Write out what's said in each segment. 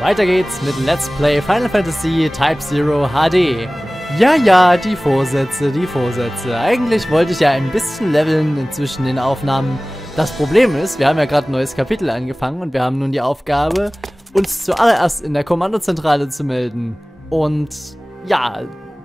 Weiter geht's mit Let's Play Final Fantasy Type Zero HD. Ja, ja, die Vorsätze, die Vorsätze. Eigentlich wollte ich ja ein bisschen leveln zwischen den Aufnahmen. Das Problem ist, wir haben ja gerade ein neues Kapitel angefangen und wir haben nun die Aufgabe, uns zuallererst in der Kommandozentrale zu melden. Und ja,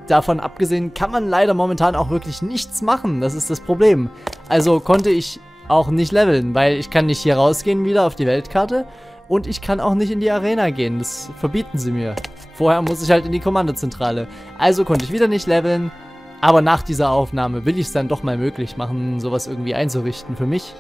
davon abgesehen kann man leider momentan auch wirklich nichts machen. Das ist das Problem. Also konnte ich auch nicht leveln, weil ich kann nicht hier rausgehen wieder auf die Weltkarte und ich kann auch nicht in die Arena gehen. Das verbieten sie mir. Vorher muss ich halt in die Kommandozentrale. Also konnte ich wieder nicht leveln. Aber nach dieser Aufnahme will ich es dann doch mal möglich machen, sowas irgendwie einzurichten für mich.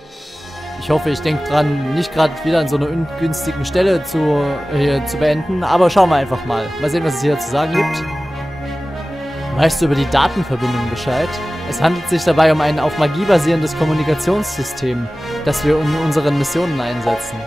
Ich hoffe, ich denke dran, nicht gerade wieder an so einer ungünstigen Stelle zu, hier zu beenden. Aber schauen wir einfach mal. Mal sehen, was es hier zu sagen gibt. Weißt du über die Datenverbindung Bescheid? Es handelt sich dabei um ein auf Magie basierendes Kommunikationssystem, das wir in unseren Missionen einsetzen.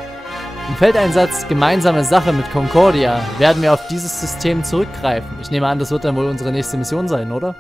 Im Feldeinsatz Gemeinsame Sache mit Concordia werden wir auf dieses System zurückgreifen. Ich nehme an, das wird dann wohl unsere nächste Mission sein, oder?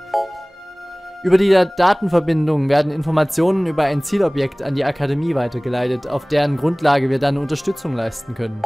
Über die Datenverbindung werden Informationen über ein Zielobjekt an die Akademie weitergeleitet, auf deren Grundlage wir dann Unterstützung leisten können.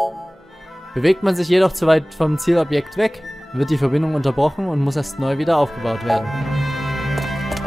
Bewegt man sich jedoch zu weit vom Zielobjekt weg, wird die Verbindung unterbrochen und muss erst neu wieder aufgebaut werden.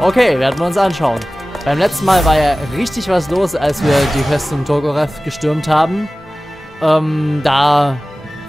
Okay, werden wir uns anschauen. Beim letzten Mal war ja richtig was los, als wir die Festung Togorev gestürmt haben. Ähm, da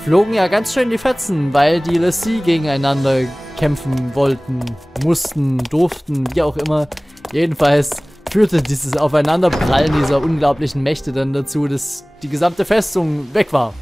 flogen ja ganz schön die Fetzen, weil die Lassie gegeneinander kämpfen wollten, mussten, durften, wie auch immer. Jedenfalls führte dieses Aufeinanderprallen dieser unglaublichen Mächte dann dazu, dass die gesamte Festung weg war.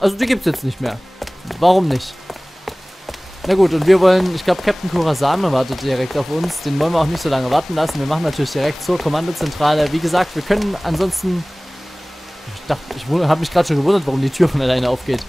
Also die gibt es jetzt nicht mehr. Warum nicht? Na gut, und wir wollen, ich glaube, Captain Kurasame wartet direkt auf uns. Den wollen wir auch nicht so lange warten lassen. Wir machen natürlich direkt zur Kommandozentrale. Wie gesagt, wir können ansonsten... Ich dachte, ich habe mich gerade schon gewundert, warum die Tür von alleine aufgeht.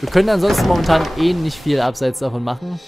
Wir können ansonsten momentan eh nicht viel abseits davon machen.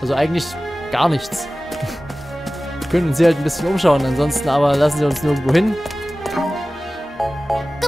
Also eigentlich gar nichts. wir können uns hier halt ein bisschen umschauen, ansonsten aber lassen sie uns nirgendwo hin.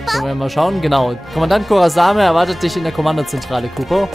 Können wir mal schauen. Genau. Kommandant Kurasame erwartet dich in der Kommandozentrale, Kupo.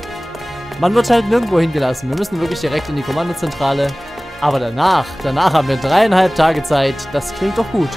Man wird halt nirgendwo hingelassen. Wir müssen wirklich direkt in die Kommandozentrale. Aber danach, danach haben wir dreieinhalb Tage Zeit. Das klingt doch gut.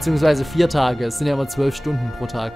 Beziehungsweise vier Tage. Es sind ja immer zwölf Stunden pro Tag.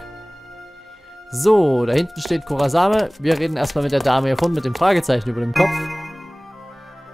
So, da hinten steht Kurasame. Wir reden erstmal mit der Dame hier vorne mit dem Fragezeichen über dem Kopf.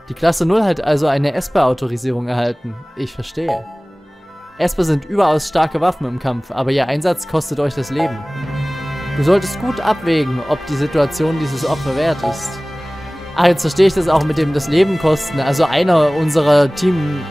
Die Klasse 0 hat also eine Esper-Autorisierung erhalten. Ich verstehe. Esper sind überaus starke Waffen im Kampf, aber ihr Einsatz kostet euch das Leben. Du solltest gut abwägen, ob die Situation dieses Opfer wert ist. Ah, jetzt verstehe ich das auch mit dem das Leben kosten. Also einer unserer Team,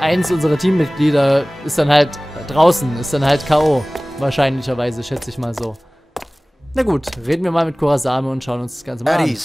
eins unserer Teammitglieder ist dann halt draußen, ist dann halt K.O. Wahrscheinlicherweise, schätze ich mal so. Na gut, reden wir mal mit Kurasame und schauen uns das Ganze mal an.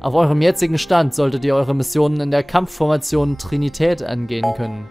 Auf eurem jetzigen Stand solltet ihr eure Missionen in der Kampfformation Trinität angehen können.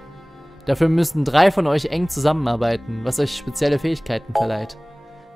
Dafür müssen drei von euch eng zusammenarbeiten, was euch spezielle Fähigkeiten verleiht.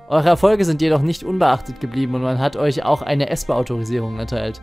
Eure Erfolge sind jedoch nicht unbeachtet geblieben und man hat euch auch eine ESPA-Autorisierung erteilt.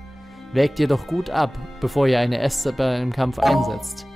Wägt jedoch gut ab, bevor ihr eine ESPA im Kampf einsetzt.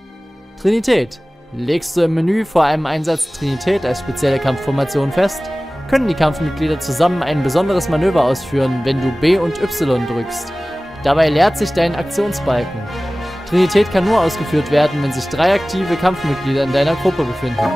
Trinität. Legst du im Menü vor einem Einsatz Trinität als spezielle Kampfformation fest, können die Kampfmitglieder zusammen ein besonderes Manöver ausführen, wenn du B und Y drückst. Dabei leert sich dein Aktionsbalken. Trinität kann nur ausgeführt werden, wenn sich drei aktive Kampfmitglieder in deiner Gruppe befinden.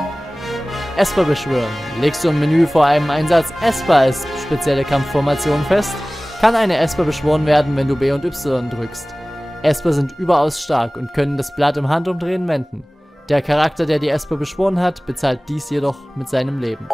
Esper beschwören. Legst du im Menü vor einem Einsatz Esper als spezielle Kampfformation fest, kann eine Esper beschworen werden, wenn du B und Y drückst. Esper sind überaus stark und können das Blatt im Handumdrehen wenden. Der Charakter, der die Esper beschworen hat, bezahlt dies jedoch mit seinem Leben.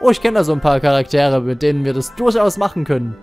Oh, ich kenne da so ein paar Charaktere, mit denen wir das durchaus machen können.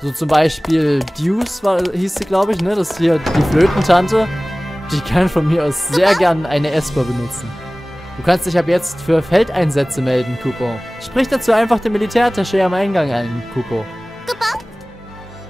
So zum Beispiel Deuce war, hieß sie, glaube ich, ne? Das ist hier die Flötentante. Die kann von mir aus sehr gern eine Esper benutzen. Du kannst dich ab jetzt für Feldeinsätze melden, Kupo. Sprich dazu einfach den Militärattaché am Eingang ein, Kupo.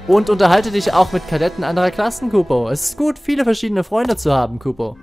Und unterhalte dich auch mit Kadetten anderer Klassen, Kupo. Es ist gut, viele verschiedene Freunde zu haben, Kupo.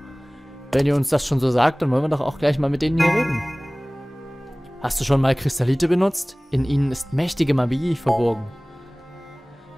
Wenn ihr uns das schon so sagt, dann wollen wir doch auch gleich mal mit denen hier reden. Hast du schon mal Kristallite benutzt? In ihnen ist mächtige Magie verborgen.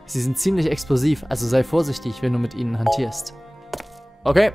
Sie sind ziemlich explosiv, also sei vorsichtig, wenn du mit ihnen hantierst. Okay.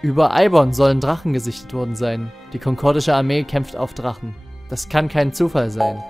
Über Eibon sollen Drachen gesichtet worden sein. Die konkordische Armee kämpft auf Drachen. Das kann kein Zufall sein.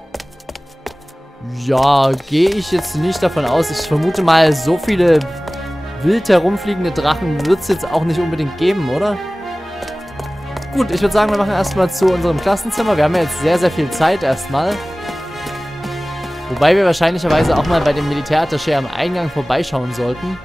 Ja, gehe ich jetzt nicht davon aus. Ich vermute mal, so viele wild herumfliegende Drachen wird es jetzt auch nicht unbedingt geben, oder? Gut, ich würde sagen, wir machen erstmal zu unserem Klassenzimmer. Wir haben ja jetzt sehr, sehr viel Zeit erstmal. Wobei wir wahrscheinlicherweise auch mal bei dem Militärattaché am Eingang vorbeischauen sollten.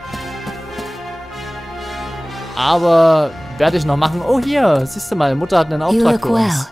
Aber werde ich noch machen. Oh, hier, siehst du mal, Mutter hat einen Auftrag für uns.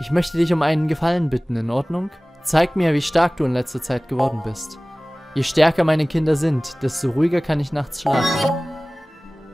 Ich möchte dich um einen Gefallen bitten, in Ordnung? Zeig mir, wie stark du in letzter Zeit geworden bist. Je stärker meine Kinder sind, desto ruhiger kann ich nachts schlafen.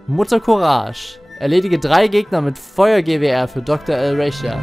Mutter Courage. Erledige drei Gegner mit Feuer-GWR für Dr. El Rachia.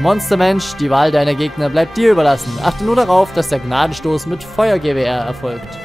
Monstermensch, die Wahl deiner Gegner bleibt dir überlassen. Achte nur darauf, dass der Gnadenstoß mit Feuer-GWR erfolgt.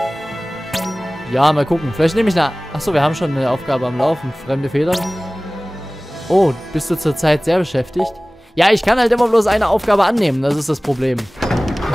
Ja, mal gucken. Vielleicht nehme ich eine... Achso, wir haben schon eine Aufgabe am Laufen. Fremde Federn. Oh, bist du zurzeit sehr beschäftigt? Ja, ich kann halt immer bloß eine Aufgabe annehmen. Das ist das Problem.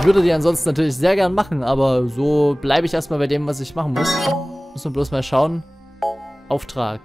Ich würde die ansonsten natürlich sehr gern machen, aber so bleibe ich erstmal bei dem, was ich machen muss. Muss man bloß mal schauen. Auftrag.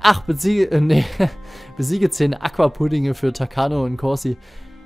Ach, besiege... Äh, nee. besiege 10 Aquapuddinge für Takano und Corsi.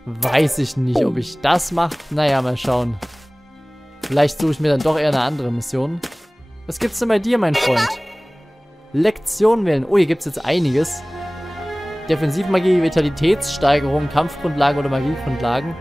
Weiß ich nicht, ob ich das mache. Naja, mal schauen. Vielleicht suche ich mir dann doch eher eine andere Mission. Was gibt's denn bei dir, mein Freund? Lektion wählen. Oh, hier gibt's jetzt einiges. Defensivmagie, Vitalitätssteigerung, Kampfgrundlagen oder Magiegrundlagen.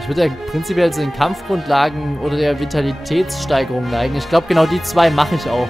Ich würde ja prinzipiell zu den Kampfgrundlagen oder der Vitalitätssteigerung neigen. Ich glaube, genau die zwei mache ich auch.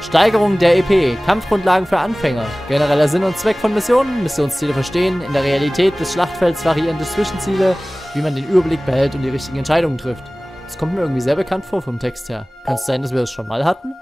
Steigerung der EP. Kampfgrundlagen für Anfänger. Genereller Sinn und Zweck von Missionen. Missionsziele verstehen. In der Realität des Schlachtfelds variierende Zwischenziele. Wie man den Überblick behält und die richtigen Entscheidungen trifft. Das kommt mir irgendwie sehr bekannt vor vom Text her. Kann es sein, dass wir das schon mal hatten?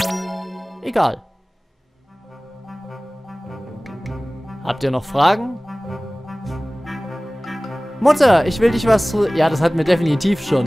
Egal. Habt ihr noch Fragen? Mutter, ich will dich was... Ja, das hatten wir definitiv schon.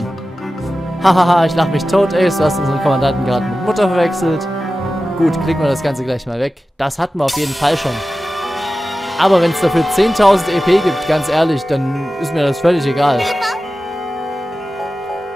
Hahaha, ich lach mich tot, Ace. Du hast unseren Kommandanten gerade mit Mutter verwechselt. Gut, klicken wir das Ganze gleich mal weg. Das hatten wir auf jeden Fall schon. Aber wenn es dafür 10.000 EP gibt, ganz ehrlich, dann ist mir das völlig egal.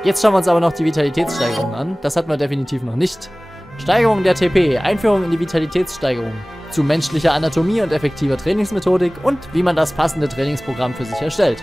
Jetzt schauen wir uns aber noch die Vitalitätssteigerung an. Das hatten wir definitiv noch nicht. Steigerung der TP, Einführung in die Vitalitätssteigerung. Zu menschlicher Anatomie und effektiver Trainingsmethodik und wie man das passende Trainingsprogramm für sich erstellt.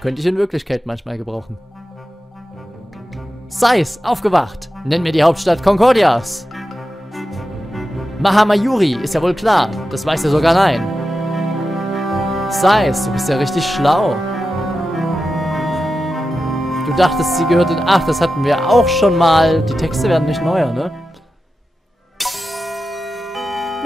Könnte ich in Wirklichkeit manchmal gebrauchen. Sais, aufgewacht! Nenn mir die Hauptstadt Concordias! Mahamayuri, ist ja wohl klar. Das weiß er sogar nein. Sais, du bist ja richtig schlau. Du dachtest, sie gehört in... Ach, das hatten wir auch schon mal. Die Texte werden nicht neuer, ne?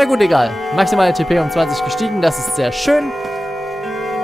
Na gut, egal. Maximale TP um 20 gestiegen, das ist sehr schön.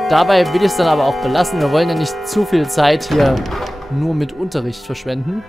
Dabei will ich es dann aber auch belassen. Wir wollen ja nicht zu viel Zeit hier nur mit Unterricht verschwenden.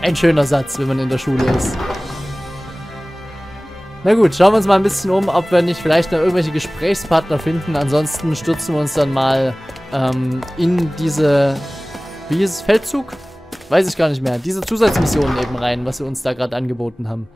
Ein schöner Satz, wenn man in der Schule ist. Na gut, schauen wir uns mal ein bisschen um, ob wir nicht vielleicht noch irgendwelche Gesprächspartner finden. Ansonsten stürzen wir uns dann mal ähm, in diese, wie hieß es, Feldzug? Weiß ich gar nicht mehr. Diese Zusatzmissionen eben rein, was sie uns da gerade angeboten haben.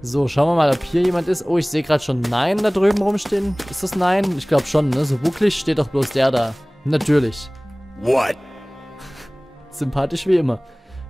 So, schauen wir mal, ob hier jemand ist. Oh, ich sehe gerade schon Nein da drüben rumstehen. Ist das Nein? Ich glaube schon, ne? So bucklig steht doch bloß der da. Natürlich. What? Sympathisch wie immer.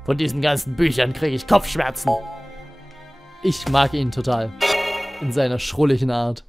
Von diesen ganzen Büchern kriege ich Kopfschmerzen. Ich mag ihn total. In seiner schrulligen Art.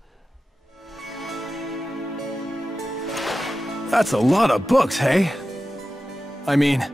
That's a lot of books, hey? I mean,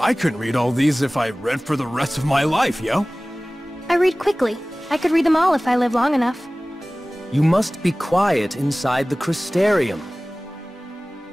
I couldn't read all these if I read for the rest of my life, yo. I read quickly. I could read them all if I live long enough. You must be quiet inside the Crystarium.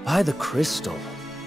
By the crystal.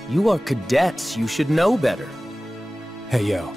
You are cadets, you should know better. Hey, yo.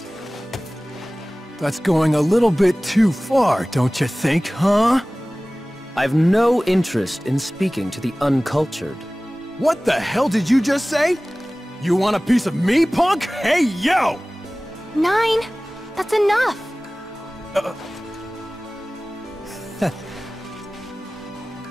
That's going a little bit too far, don't you think, huh? I've no interest in speaking to the uncultured. What the hell did you just say? You want a piece of me, punk? Hey, yo! Nine! That's enough!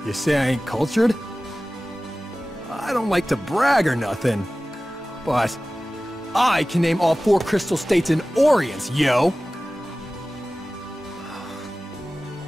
You say I ain't cultured? I don't like to brag or nothing, but I can name all four crystal states in Orients, yo!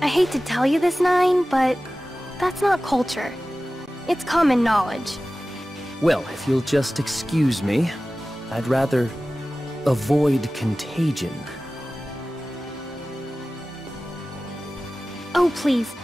I hate to tell you this, Nine, but that's not culture. It's common knowledge. Well, if you'll just excuse me, I'd rather avoid contagion. Oh, please.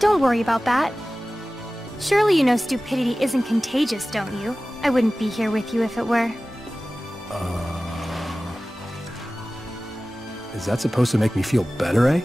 Don't worry about that. Surely you know stupidity isn't contagious, don't you? I wouldn't be here with you if it were. Uh... Is that supposed to make me feel better, eh?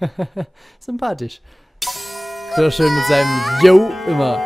Sympathisch. So schön mit seinem Yo immer.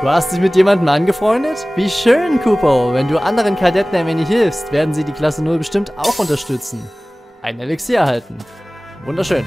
Du hast dich mit jemandem angefreundet? Wie schön, Kupo. Wenn du anderen Kadetten ein wenig hilfst, werden sie die Klasse 0 bestimmt auch unterstützen. Ein Elixier erhalten. Wunderschön.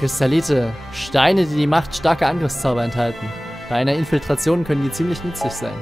Kristallite. Steine, die die Macht starker Angriffszauber enthalten. Bei einer Infiltration können die ziemlich nützlich sein.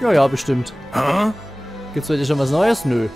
Ja, ja, bestimmt. Huh? Gibt's dir schon was Neues? Nö.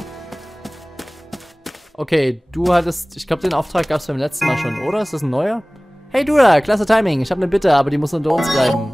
Okay, du hattest... Ich glaube, den Auftrag gab es beim letzten Mal schon, oder? Ist das ein neuer? Hey du da, klasse Timing. Ich habe eine Bitte, aber die muss unter uns bleiben.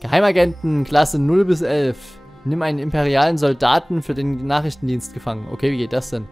Geheimagenten, Klasse 0 bis 11. Nimm einen imperialen Soldaten für den Nachrichtendienst gefangen. Okay, wie geht das denn?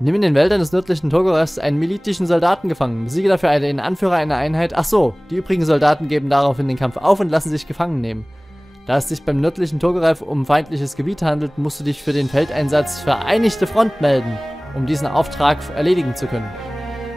Nimm in den Wäldern des nördlichen Togoras einen militischen Soldaten gefangen. Besiege dafür den Anführer einer Einheit. Ach so, die übrigen Soldaten geben daraufhin den Kampf auf und lassen sich gefangen nehmen. Da es sich beim nördlichen Togoreif um feindliches Gebiet handelt, musst du dich für den Feldeinsatz Vereinigte Front melden, um diesen Auftrag erledigen zu können.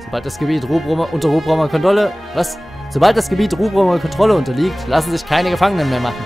Sobald das Gebiet Rubrumer, unter Rubrumer Kontrolle... Was? Sobald das Gebiet Rubrumer Kontrolle unterliegt, lassen sich keine Gefangenen mehr machen.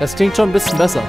Das klingt schon ein bisschen besser.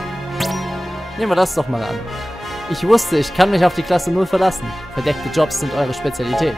Nehmen wir das doch mal an. Ich wusste, ich kann mich auf die Klasse 0 verlassen. Verdeckte Jobs sind eure Spezialität.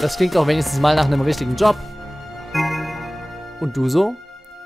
Das klingt auch wenigstens mal nach einem richtigen Job. Und du so?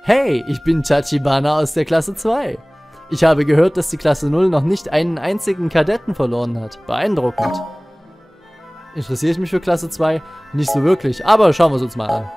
Hey, ich bin Tachibana aus der Klasse 2. Ich habe gehört, dass die Klasse 0 noch nicht einen einzigen Kadetten verloren hat. Beeindruckend. Interessiere ich mich für Klasse 2? Nicht so wirklich, aber schauen wir es uns mal an.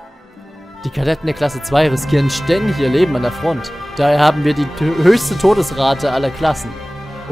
Die Kadetten der Klasse 2 riskieren ständig ihr Leben an der Front. Daher haben wir die höchste Todesrate aller Klassen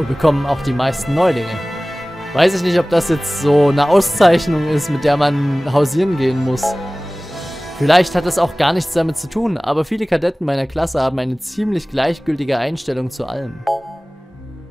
und bekommen auch die meisten Neulinge. Weiß ich nicht, ob das jetzt so eine Auszeichnung ist, mit der man hausieren gehen muss. Vielleicht hat das auch gar nichts damit zu tun, aber viele Kadetten meiner Klasse haben eine ziemlich gleichgültige Einstellung zu allem.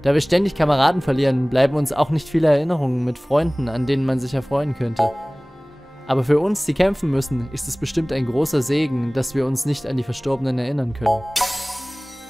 Da wir ständig Kameraden verlieren, bleiben uns auch nicht viele Erinnerungen mit Freunden, an denen man sich erfreuen könnte. Aber für uns, die kämpfen müssen, ist es bestimmt ein großer Segen, dass wir uns nicht an die Verstorbenen erinnern können.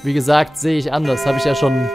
Wie gesagt, sehe ich anders, habe ich ja schon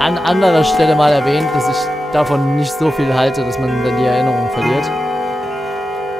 an anderer Stelle mal erwähnt, dass ich davon nicht so viel halte, dass man dann die Erinnerung verliert.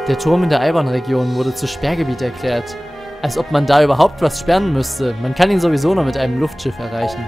Der Turm in der Alban-Region wurde zu Sperrgebiet erklärt. Als ob man da überhaupt was sperren müsste. Man kann ihn sowieso nur mit einem Luftschiff erreichen.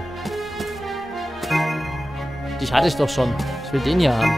Dich hatte ich doch schon. Ich will den hier haben.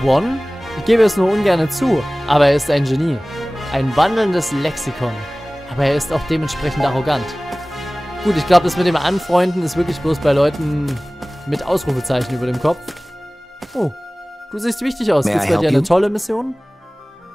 Quan? Ich gebe es nur ungern zu, aber er ist ein Genie. Ein wandelndes Lexikon. Aber er ist auch dementsprechend arrogant. Gut, ich glaube, das mit dem Anfreunden ist wirklich bloß bei Leuten mit Ausrufezeichen über dem Kopf. Oh, du siehst wichtig aus. Gibt es bei dir eine tolle Mission?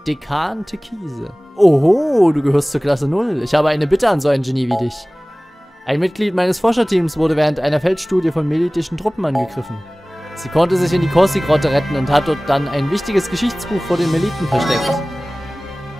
Dekan Tekise. Oho, du gehörst zur Klasse 0. Ich habe eine Bitte an so ein Genie wie dich. Ein Mitglied meines Forscherteams wurde während einer Feldstudie von militischen Truppen angegriffen. Sie konnte sich in die Korsi-Grotte retten und hat dort dann ein wichtiges Geschichtsbuch vor den Militen versteckt.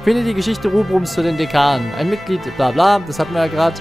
Finde die Geschichte Rubrums für den Dekan. Ein Mitglied, bla bla, das hatten wir ja gerade.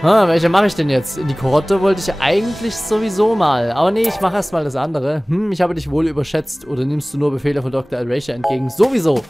Hm, welche mache ich denn jetzt? In die Korotte wollte ich eigentlich sowieso mal. Aber nee, ich mache erstmal das andere. Hm, ich habe dich wohl überschätzt. Oder nimmst du nur Befehle von Dr. Erasure entgegen? Sowieso.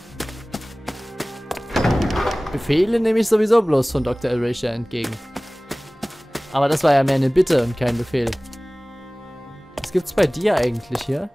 Befehle nehme ich sowieso bloß von Dr. Erasure entgegen. Aber das war ja mehr eine Bitte und kein Befehl. Was gibt's bei dir eigentlich hier?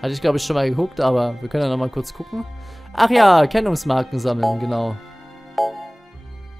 Hatte ich glaube ich schon mal geguckt, aber wir können ja nochmal kurz gucken. Ach ja, Kennungsmarken sammeln, genau.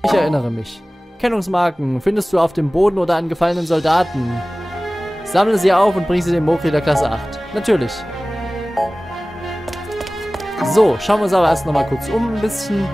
Ich erinnere mich. Kennungsmarken findest du auf dem Boden oder an gefallenen Soldaten. Sammle sie auf und bring sie dem Mokri der Klasse 8. Natürlich. So, schauen wir uns aber erst nochmal kurz um ein bisschen.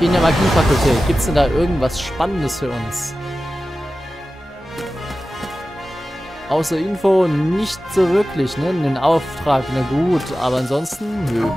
In der Magiefakultät. Gibt es denn da irgendwas Spannendes für uns? Außer Info nicht so wirklich, ne? Den Auftrag, na gut. Aber ansonsten, nö.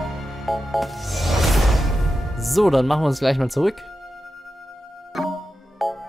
So, dann machen wir uns gleich mal zurück.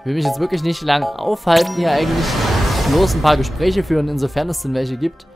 Ich will mich jetzt wirklich nicht lang aufhalten hier eigentlich. Bloß ein paar Gespräche führen, insofern es denn welche gibt.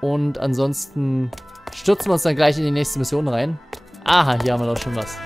Und ansonsten stürzen wir uns dann gleich in die nächste Mission rein. Aha, hier haben wir doch schon was.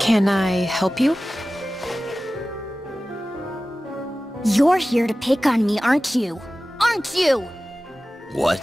Can I help you? You're here to pick on me, aren't you? Aren't you? What?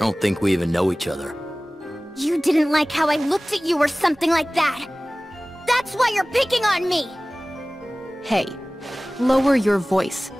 I don't think we even know each other. You didn't like how I looked at you or something like that. That's why you're picking on me! Hey, lower your voice.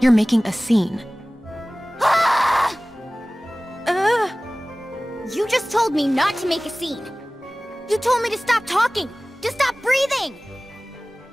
You're making a scene. Ah! Uh, you just told me not to make a scene. You told me to stop talking. to stop breathing!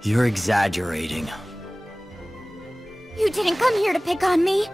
You're exaggerating. You didn't come here to pick on me.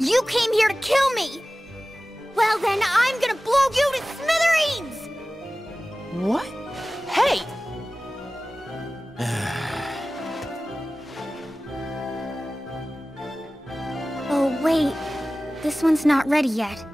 You came here to kill me. Well then, I'm gonna blow you to smithereens! What? Hey! Oh, wait. This one's not ready yet.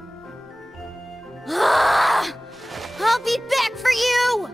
Ah! I'll be back for you!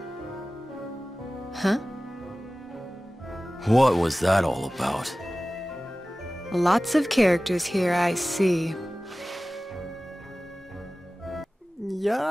Huh? What was that all about? Lots of characters here, I see.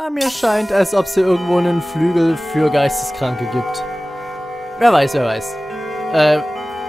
Ja, mir scheint, als ob es hier irgendwo einen Flügel für Geisteskranke gibt. Wer weiß, wer weiß. Äh,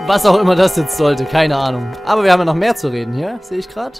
was auch immer das jetzt sollte, keine Ahnung. Aber wir haben ja noch mehr zu reden hier, sehe ich gerade.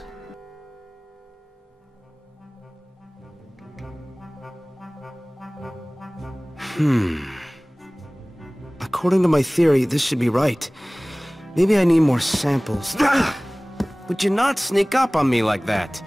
According to my theory, this should be right. Maybe I need more samples. Would you not sneak up on me like that?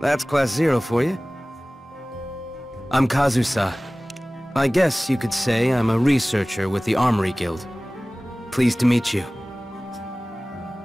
That's class zero for you. I'm Kazusa. I guess you could say I'm a researcher with the Armory Guild. Pleased to meet you.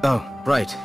Oh, right.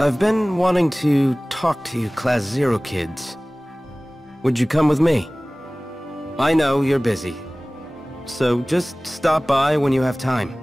I've been wanting to talk to you Class Zero kids. Would you come with me? I know you're busy, so just stop by when you have time.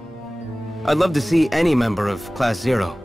I'd love to see any member of Class Zero.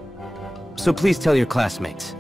So please tell your classmates.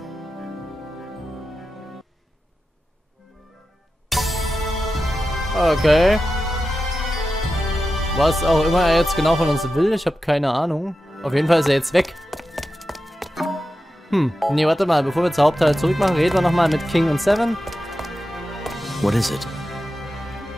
Okay. Was auch immer er jetzt genau von uns will, ich habe keine Ahnung. Auf jeden Fall ist er jetzt weg. Hm, nee, warte mal, bevor wir zur Hauptteil zurück machen, reden wir nochmal mit King und Seven. What is it?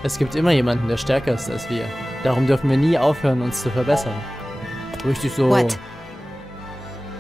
Es gibt immer jemanden, der stärker ist als wir. Darum dürfen wir nie aufhören, uns zu verbessern. Richtig so. What?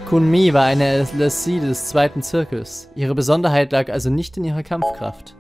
Kunmi war eine LSC des zweiten Zirkels. Ihre Besonderheit lag also nicht in ihrer Kampfkraft.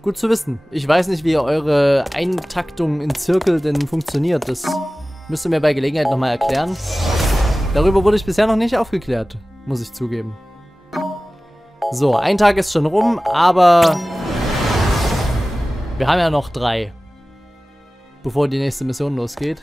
Gut zu wissen. Ich weiß nicht, wie eure Eintaktung in Zirkel denn funktioniert. Das müsst ihr mir bei Gelegenheit nochmal erklären. Darüber wurde ich bisher noch nicht aufgeklärt, muss ich zugeben. So, ein Tag ist schon rum, aber wir haben ja noch drei. Bevor die nächste Mission losgeht.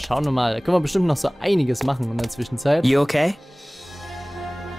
Schauen wir mal. Da können wir bestimmt noch so einiges machen in der Zwischenzeit. You okay?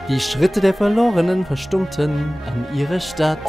Die Schritte der Verlorenen verstummten an ihre Stadt.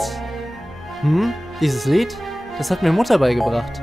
Hm? Dieses Lied? Das hat mir Mutter beigebracht.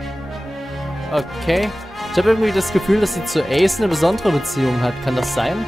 Okay. Ich habe irgendwie das Gefühl, dass sie zu Ace eine besondere Beziehung hat. Kann das sein?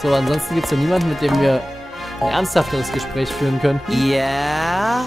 So, ansonsten gibt es ja niemanden, mit dem wir ein ernsthafteres Gespräch führen könnten. Yeah?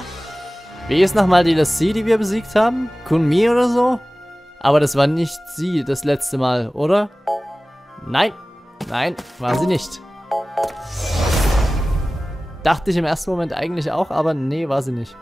Wie ist nochmal die Lassie, die wir besiegt haben? Kunmi oder so? Aber das war nicht sie das letzte Mal, oder? Nein. Nein, war sie nicht. Dachte ich im ersten Moment eigentlich auch, aber nee, war sie nicht.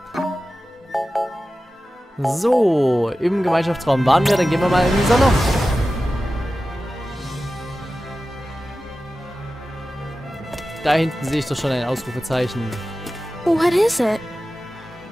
So, im Gemeinschaftsraum waren wir, dann gehen wir mal in die Sonne. Da hinten sehe ich doch schon ein Ausrufezeichen. What is it?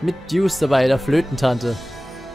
Mit Deuce dabei, der Flötentante.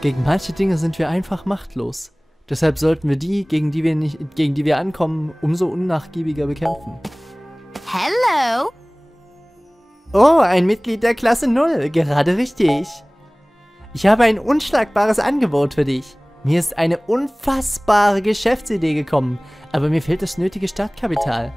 Gegen manche Dinge sind wir einfach machtlos. Deshalb sollten wir die, gegen die wir, nicht, gegen die wir ankommen, umso unnachgiebiger bekämpfen. Hello! Oh, ein Mitglied der Klasse 0. Gerade richtig. Ich habe ein unschlagbares Angebot für dich. Mir ist eine unfassbare Geschäftsidee gekommen, aber mir fehlt das nötige Startkapital.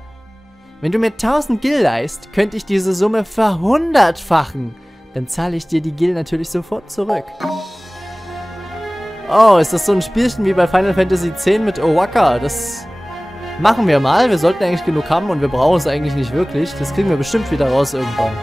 Wenn du mir 1000 Gil leist, könnte ich diese Summe verhundertfachen. Dann zahle ich dir die Gil natürlich sofort zurück. Oh, ist das so ein Spielchen wie bei Final Fantasy X mit Owaka? Das machen wir mal. Wir sollten eigentlich genug haben und wir brauchen es eigentlich nicht wirklich. Das kriegen wir bestimmt wieder raus irgendwann.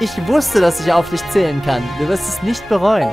Ich wusste, dass ich auf dich zählen kann. Du wirst es nicht bereuen.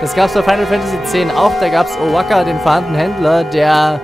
Das gab es bei Final Fantasy X auch. Da gab es Owaka, den verhandelten Händler, der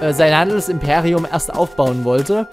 äh, sein Handelsimperium erst aufbauen wollte.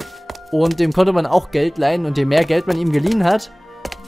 Und dem konnte man auch Geld leihen. Und je mehr Geld man ihm geliehen hat,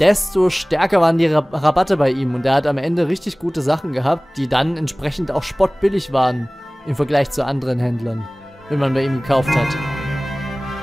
desto stärker waren die Rab Rabatte bei ihm. Und er hat am Ende richtig gute Sachen gehabt, die dann entsprechend auch spottbillig waren im Vergleich zu anderen Händlern, wenn man bei ihm gekauft hat.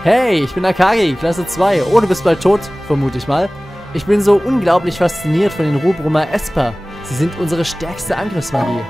Hey, ich bin Akagi, Klasse 2. Oh, du bist bald tot, vermute ich mal. Ich bin so unglaublich fasziniert von den Rubrummer Esper. Sie sind unsere stärkste Angriffsmagie.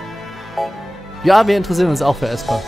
Ja, wir interessieren uns auch für Esper.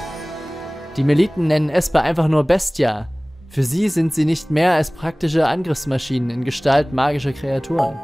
Die Meliten nennen Esper einfach nur Bestia. Für sie sind sie nicht mehr als praktische Angriffsmaschinen in Gestalt magischer Kreaturen.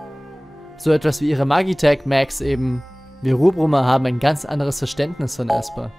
So etwas wie ihre Magitech Max eben. Wir Rubrummer haben ein ganz anderes Verständnis von Esper.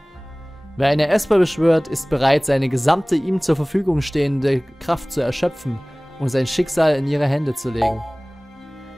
Wer eine Esper beschwört, ist bereit, seine gesamte ihm zur Verfügung stehende Kraft zu erschöpfen und sein Schicksal in ihre Hände zu legen.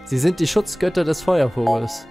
Sie sind die Schutzgötter des Feuervogels.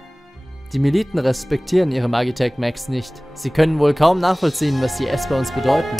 Die Militen respektieren ihre Magitech Max nicht. Sie können wohl kaum nachvollziehen, was die Esper uns bedeuten.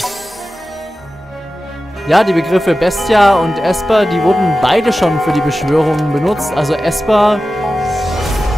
Ja, die Begriffe Bestia und Esper, die wurden beide schon für die Beschwörungen benutzt. Also Esper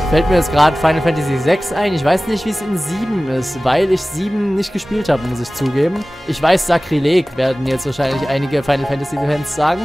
fällt mir jetzt gerade Final Fantasy 6 ein. Ich weiß nicht, wie es in 7 ist, weil ich 7 nicht gespielt habe, muss ich zugeben. Ich weiß, Sakrileg werden jetzt wahrscheinlich einige Final Fantasy Fans sagen.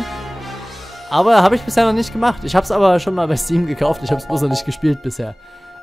Aber habe ich bisher noch nicht gemacht. Ich habe es aber schon mal bei Steam gekauft. Ich habe es bloß noch nicht gespielt bisher.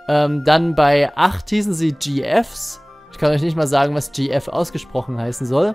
Ähm, dann bei 8 hießen sie GFs. Ich kann euch nicht mal sagen, was GF ausgesprochen heißen soll.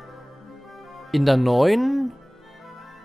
In der 9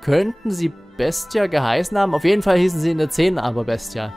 könnten sie Bestia geheißen haben. Auf jeden Fall hießen sie in der 10 aber Bestia.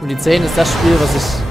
Und die 10 ist das Spiel, was ich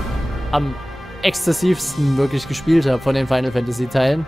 am exzessivsten wirklich gespielt habe von den Final Fantasy Teilen.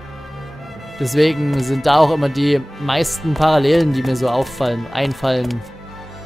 Deswegen sind da auch immer die meisten Parallelen, die mir so auffallen, einfallen,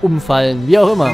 umfallen, wie auch immer.